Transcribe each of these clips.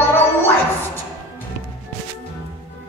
What a waste.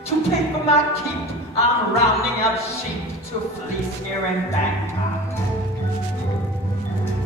To pay for my keep, I'm rounding up sheep to fleece here in Bangkok.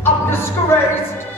I'm disgraced.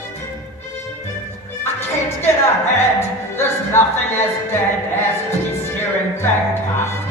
I can't get ahead. There's nothing as dead as peace here in Bangkok.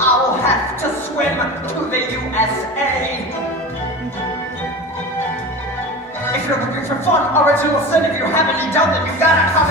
I'll have to swim to the USA. If you're looking for fun, original sin, if you have any doubt, then you gotta come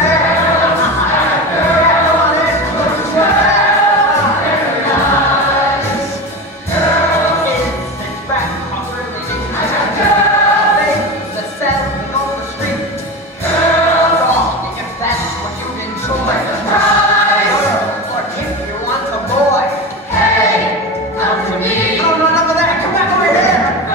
in.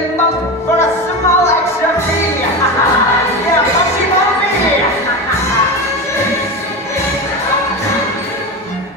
For a small extra yeah, bumpy bumpy.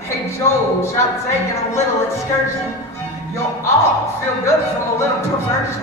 hey, Joe, shall taking a little excursion. You'll all feel good from a little perversion.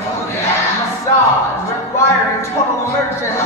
Massage requiring total immersion.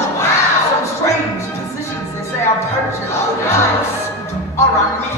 Some strange positions they say are purchased. Drinks are on me.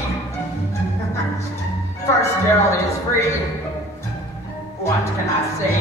First girl is free. What can I say?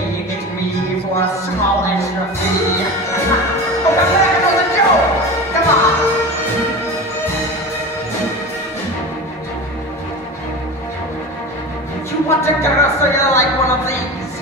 Want a girl, so you like one of these.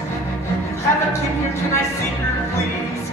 Have a kid here, can I see her, please?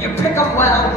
You pick 'em well.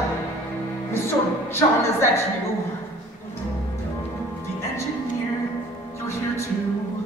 Mr. John, is that you? The engineer, you're here too.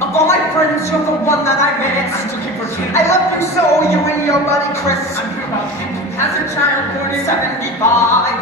Of all my friends, you're the one that I miss. I'm looking for Kim. I love you so, you and your buddy Chris. I'm here about. Has a child born in 75.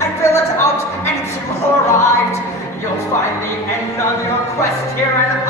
I fill it out and it's you arrived. You'll find the end of your quest here in our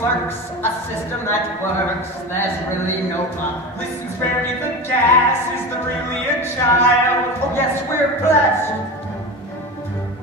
Clerks, a system that works. There's really no other. Listen, spare me the gas. Is there really a child? Oh yes, we're blessed.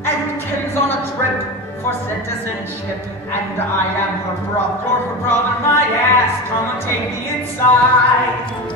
And Kim's on a trip for citizenship, and I am her brother. You're her brother, my ass. Come and take me inside.